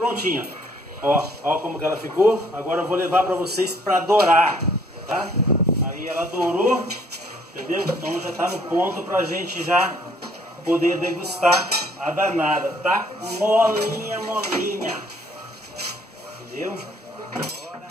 prontinha. Ó, ó como que ela ficou. Agora eu vou levar para vocês para dourar, tá? Aí ela dourou, entendeu? Então já tá no ponto pra gente já poder degustar a danada, tá? Molinha, molinha. Entendeu? Agora.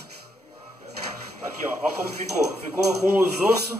Aqui, ó, ó como ficou. Ficou com os ossos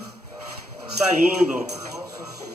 saindo.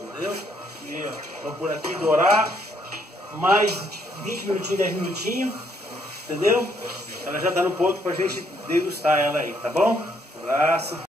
Entendeu? Aqui, ó. Vou por aqui dourar. Mais 20 minutinhos, 10 minutinhos. Entendeu? Ela já tá no ponto pra gente degustar ela aí, tá bom? Abraço.